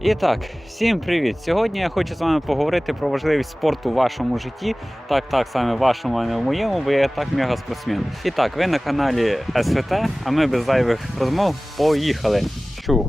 І так, всім привіт! Сьогодні я хочу з вами поговорити про важливість спорту в вашому житті. Так, так, саме в вашому, а не в моєму, бо я так мега спортсмен. І так, ви на каналі СВТ, а ми без зайвих розмов поїхали. Чух.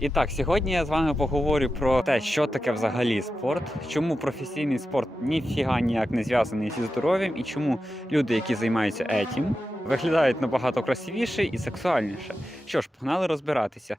І так, сьогодні я з вами поговорю про те, що таке взагалі спорт, чому професійний спорт ніфіга ніяк не зв'язаний зі здоров'ям, і чому люди, які займаються етім, виглядають набагато красивіше і сексуальніше. Що ж, погнали розбиратися.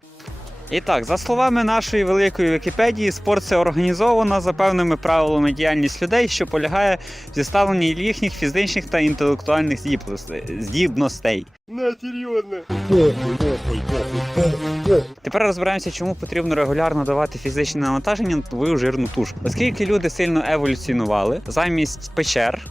І так, за словами нашої великої Вікіпедії, спорт це організована за певними правилами діяльність людей, що полягає в зіставленні їхніх фізичних та інтелектуальних здібностей-. На, серьезно. Тепер розбираємося, чому потрібно регулярно давати фізичне навантаження на твою жирну тушку. Оскільки люди сильно еволюціонували, замість печер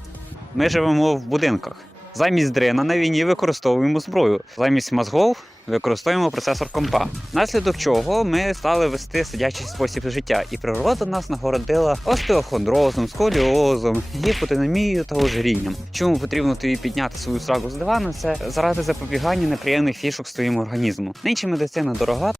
ми живемо в будинках. Замість дрина на війні використовуємо зброю. Замість мозгов використовуємо процесор компа. Наслідок чого ми стали вести сидячий спосіб життя, і природа нас нагородила остеохондрозом, сколіозом, гіпотенемією та ожирінням. Чому потрібно тобі підняти свою сраку з дивана? Це заради запобігання неприємних фішок з твоїм організмом. Нинче медицина дорога.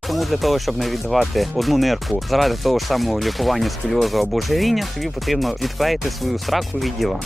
Тому для того, щоб не віддавати одну нирку заради того ж самого лікування сколіозу або ожиріння, тобі потрібно відклеїти свою сраку від дивана.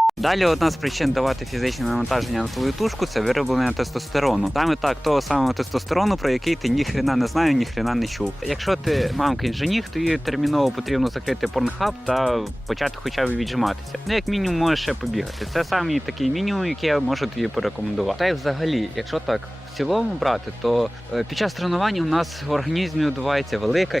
Далі одна з причин давати фізичне навантаження на твою тушку це вироблення тестостерону. Саме так того самого тестостерону, про який ти ніхрена не знаю, ніхрена не чув. Якщо ти мамкин жених, то їй терміново потрібно закрити порнхаб та почати хоча б віджиматися. Ну як мінімум можеш ще побігати. Це самий такий мінімум, який я можу тобі порекомендувати. Та й взагалі, якщо так в цілому брати, то е, під час тренувань у нас в організмі відбувається велика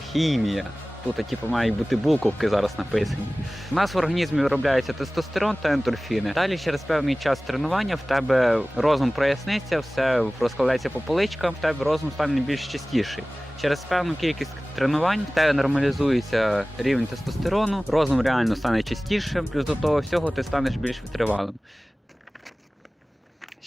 хімія. Тут, типу, мають бути буковки зараз написані. У нас в організмі виробляється тестостерон та ендорфіни. Далі через певний час тренування в тебе розум проясниться, все розкладеться по поличкам, в тебе розум стане більш частіший. Через певну кількість тренувань в тебе нормалізується рівень тестостерону, розум реально стане частішим, плюс до того всього ти станеш більш витривалим.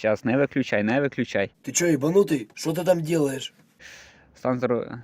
Зараз не виключай, не виключай. Ты чё, ебанутый? Что ты там делаешь? Стан здоров'я.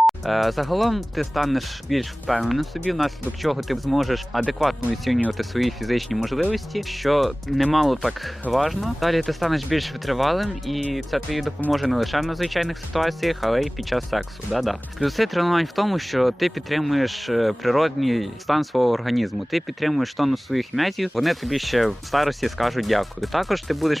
Е, Загалом ти станеш більш впевненим собі, внаслідок чого ти зможеш адекватно оцінювати свої фізичні можливості, що немало так важно. Далі ти станеш більш витривалим, і це тобі допоможе не лише на звичайних ситуаціях, але й під час сексу. Да-да. Плюси тренувань в тому, що ти підтримуєш е, природній стан свого організму, ти підтримуєш тонус своїх м'язів. Вони тобі ще в старості скажуть дякую. Також ти будеш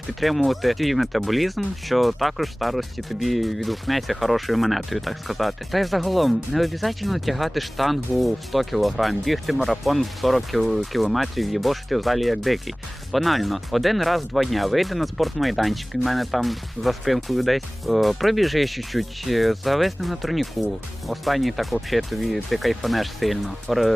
підтримувати свій метаболізм, що також в старості тобі відгукнеться хорошою монетою, так сказати. Та й загалом не обов'язково тягати штангу в 100 кг, бігти марафон в 40 кіл- кілометрів, їбошити в залі як дикий. Банально, один раз в два дня вийди на спортмайданчик, він мене там за спинкою десь. Е, Пробіжи чуть-чуть, е, зависни на турніку. Останній так взагалі тобі ти кайфанеш сильно.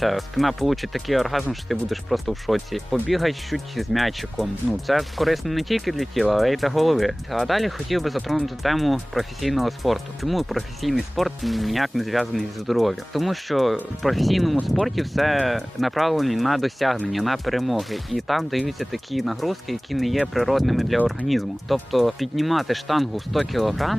Ця спина получить такий оргазм, що ти будеш просто в шоці. Побігай чуть з м'ячиком. Ну це корисно не тільки для тіла, але й для голови. А далі хотів би затронути тему професійного спорту. Чому професійний спорт ніяк не зв'язаний зі здоров'ям? Тому що в професійному спорті все направлено на досягнення, на перемоги, і там даються такі нагрузки, які не є природними для організму. Тобто піднімати штангу в 100 кг,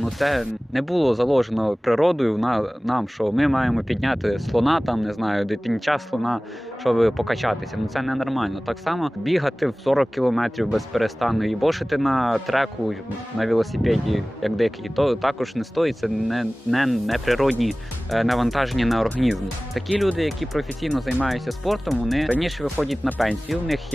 ну це не було заложено природою на нам, що ми маємо підняти слона, там не знаю, дитинча слона, щоб покачатися. Ну це ненормально. Так само бігати в 40 кілометрів без перестану і бошити на треку на велосипеді, як дикий, то також не стоїть. Це не, не неприродні е, навантаження на організм. Такі люди, які професійно займаються спортом, вони раніше виходять на пенсію. У них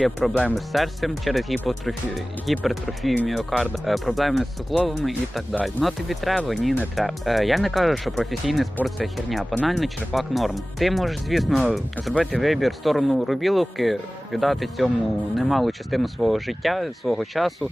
є проблеми з серцем через гіпотрофі... гіпертрофію міокарда, е, проблеми з суглобами і так далі. Ну тобі треба, ні, не треба. Е, Я не кажу, що професійний спорт це херня, банально черпак норм. Ти можеш, звісно, зробити вибір в сторону робіловки, віддати цьому немалу частину свого життя, свого часу.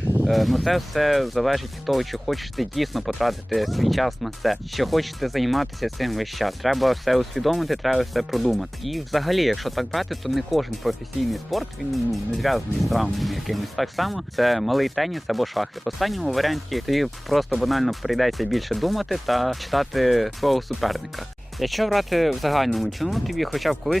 Е, Ну це все залежить від того, чи хочеш ти дійсно потратити свій час на це, чи хочеш ти займатися цим весь час. Треба все усвідомити, треба все продумати. І взагалі, якщо так брати, то не кожен професійний спорт він ну не зв'язаний з травмами якимись. Так само це малий теніс або шахи. В останньому варіанті тобі просто банально прийдеться більше думати та читати свого суперника. Якщо брати в загальному, чому тобі хоча б колись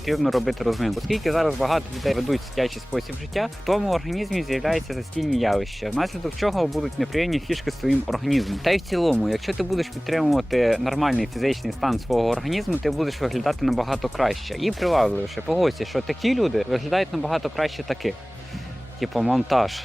потрібно робити розминку? Оскільки зараз багато людей ведуть сидячий спосіб життя, в тому організмі з'являються застійні явища, внаслідок чого будуть неприємні фішки з твоїм організмом. Та й в цілому, якщо ти будеш підтримувати нормальний фізичний стан свого організму, ти будеш виглядати набагато краще і привабливіше. Погодься, що такі люди виглядають набагато краще таких. Типу монтаж,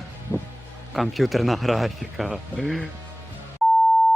комп'ютерна графіка.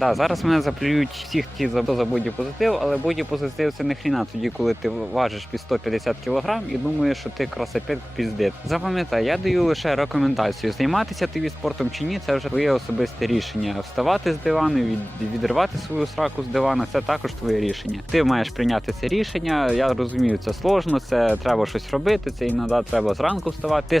Да, зараз мене заплюють всіх ті за, за бодіпозитив, але бодіпозитив це не хріна тоді, коли ти важиш під 150 кг і думаєш, що ти красапет піздець. Запам'ятай, я даю лише рекомендацію. Займатися тобі спортом чи ні, це вже твоє особисте рішення. Вставати з дивану, від, відривати свою сраку з дивана, це також твоє рішення. Ти маєш прийняти це рішення. Я розумію, це сложно, це треба щось робити. Це іноді треба зранку вставати. Ти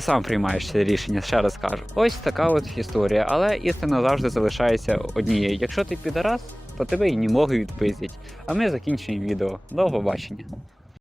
сам приймаєш це рішення, ще раз кажу. Ось така от історія, але істина завжди залишається однією. Якщо ти підарас, то тебе і можуть відпиздять. А ми закінчуємо відео. До побачення.